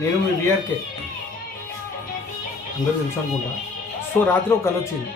నేను మీ విఆర్కే అందరూ తెలుసు అనుకుంటా. సో రాత్రి ఒక కళ వచ్చింది.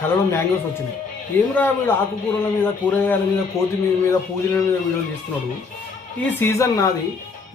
కళలో మ్యాంగోస్ వచ్చినాయి. ఏమిరా వీడు ఆకుకూరల మీద కూరగాయల మీద కొత్తిమీర మీద పూజల మీద వీడియోలు తీస్తున్నాడు ఈ సీజన్ నాది.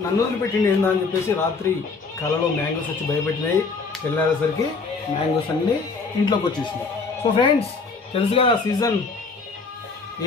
నన్ను వదిలిపెట్టింది ఏందా అని చెప్పేసి రాత్రి కళలో మ్యాంగోస్ వచ్చి భయపెట్టినాయి. వెళ్ళేసరికి మ్యాంగోస్ అన్నీ ఇంట్లోకి వచ్చేసినాయి. సో ఫ్రెండ్స్ తెలుసుగా సీజన్.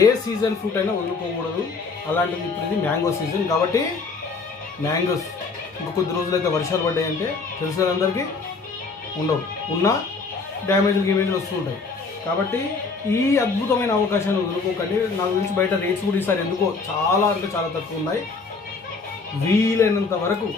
ఏ సీజన్ ఫ్రూట్ అయినా వదులుకోకూడదు అలాంటిది ఇప్పుడు ఇది మ్యాంగో సీజన్ కాబట్టి మ్యాంగోస్. ఇంకా కొద్ది రోజులైతే వర్షాలు పడ్డాయంటే తెలిసిన అందరికీ ఉండవు. ఉన్నా డ్యామేజ్లు గేమేజ్లు వస్తూ ఉంటాయి. కాబట్టి ఈ అద్భుతమైన అవకాశాన్ని వదులుకోకండి. నాకు తెలిసి బయట రేట్స్ కూడా ఈసారి ఎందుకో చాలా అంటే చాలా తక్కువ ఉన్నాయి. వీలైనంత వరకు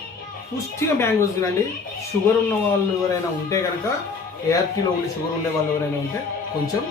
పుష్టిగా మ్యాంగోస్ తినండి. షుగర్ ఉన్న వాళ్ళు ఎవరైనా ఉంటే కనుక ఏఆర్టీలో ఉండి షుగర్ ఉండే వాళ్ళు ఎవరైనా ఉంటే కొంచెం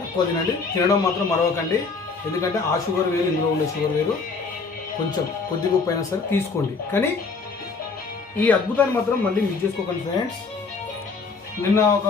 తక్కువ తినండి. తినడం మాత్రం మరవకండి. ఎందుకంటే ఆ షుగర్ వేరు ఇందులో ఉండే షుగర్ వేరు. కొంచెం కొద్ది గొప్ప అయినా సరే తీసుకోండి. కానీ ఈ అద్భుతాన్ని మాత్రం మళ్ళీ మిస్ చేసుకోకండి ఫ్రెండ్స్ నిన్న ఒక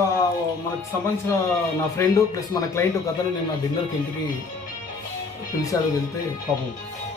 మనకు సంబంధించిన నా ఫ్రెండ్ ప్లస్ మన క్లయింట్ ఒక అతను నిన్న డిన్నర్కి ఇంటికి పిలిచాడు వెళ్తే పాపం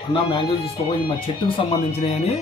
అన్న మ్యాంగోస్ తీసుకోపోయి మా చెట్టుకు సంబంధించినవి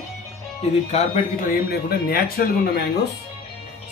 ఇది కార్పెట్కి ఇట్లా ఏం లేకుండా న్యాచురల్గా ఉన్న మ్యాంగోస్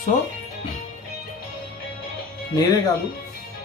సో నేనే కాదు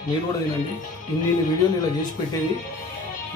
మీరు కూడా తినండి. ఇన్ని వీడియోలు ఇలా చేసి పెట్టేది.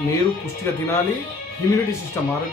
మీరు పుష్టిగా తినాలి. ఇమ్యూనిటీ సిస్టమ్ ఆరో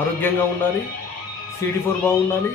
ఆరోగ్యంగా ఉండాలి. సిడి ఫోర్ బాగుండాలి.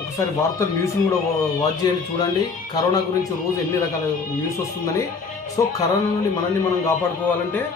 ఒకసారి వార్తలు న్యూస్ని కూడా వాచ్ చేయండి చూడండి. కరోనా గురించి రోజు ఎన్ని రకాల న్యూస్ వస్తుందని. సో కరోనా నుండి మనల్ని మనం కాపాడుకోవాలంటే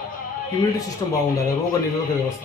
ఇమ్యూనిటీ సిస్టమ్ బాగుండాలి రోగ నిరోధక వ్యవస్థ.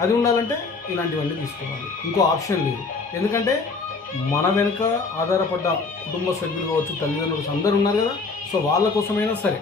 అది ఉండాలంటే ఇలాంటివన్నీ తీసుకోవాలి. ఇంకో ఆప్షన్ లేదు. ఎందుకంటే మన వెనుక ఆధారపడ్డ కుటుంబ సభ్యులు కావచ్చు తల్లిదండ్రులు అందరూ ఉన్నారు కదా. సో వాళ్ళ కోసమైనా సరే.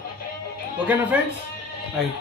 ఓకేనా ఫ్రెండ్స్? రైట్.